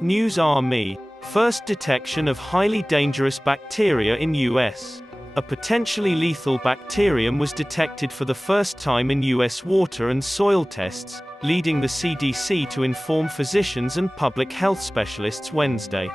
NewsRme. First detection of highly dangerous bacteria in US. A potentially lethal bacterium was detected for the first time in US water and soil tests, leading the CDC to inform physicians and public health specialists Wednesday.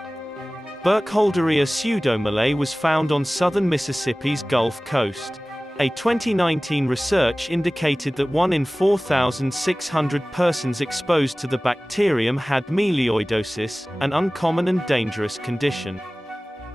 Burkholderia pseudomallei was found on southern Mississippi's Gulf Coast. A 2019 research indicated that 1 in 4,600 persons exposed to the bacterium had melioidosis, an uncommon and dangerous condition.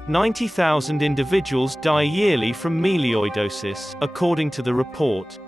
90,000 individuals die yearly from melioidosis, according to the report.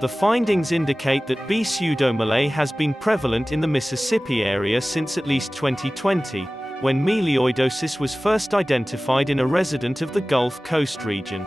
The findings indicate that B. pseudomallei has been prevalent in the Mississippi area since at least 2020, when melioidosis was first identified in a resident of the Gulf Coast region.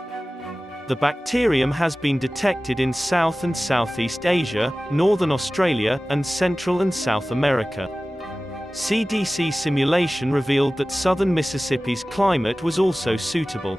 The bacterium has been detected in South and Southeast Asia, Northern Australia, and Central and South America. CDC simulation revealed that southern Mississippi's climate was also suitable.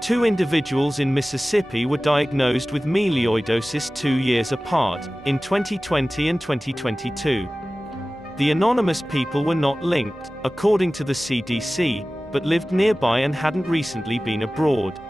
Two individuals in Mississippi were diagnosed with melioidosis two years apart, in 2020 and 2022. The anonymous people were not linked, according to the CDC, but lived nearby and hadn't recently been abroad.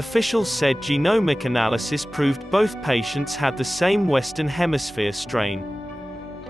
Officials said genomic analysis proved both patients had the same Western Hemisphere strain.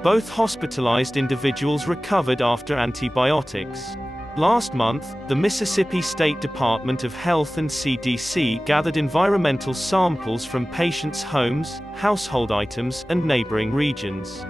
Both hospitalized individuals recovered after antibiotics. Last month, the Mississippi State Department of Health and CDC gathered environmental samples from patients' homes, household items, and neighboring regions.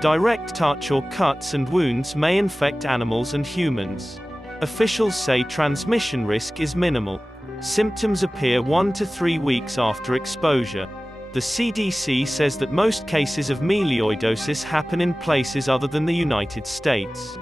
Direct touch or cuts and wounds may infect animals and humans. Officials say transmission risk is minimal. Symptoms appear one to three weeks after exposure. The CDC says that most cases of melioidosis happen in places other than the United States.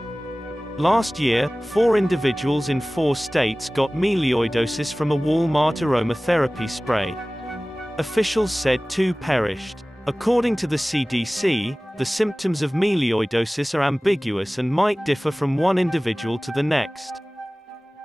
Last year, four individuals in four states got melioidosis from a Walmart aromatherapy spray. Officials said two perished. According to the CDC, the symptoms of melioidosis are ambiguous and might differ from one individual to the next.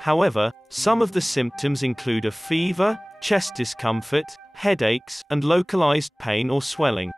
However, some of the symptoms include a fever, chest discomfort, headaches, and localized pain or swelling.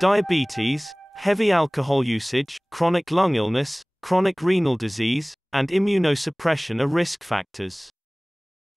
Diabetes, heavy alcohol usage, chronic lung illness, chronic renal disease, and immunosuppression are risk factors.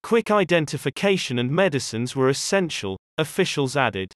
Quick identification and medicines were essential, officials added.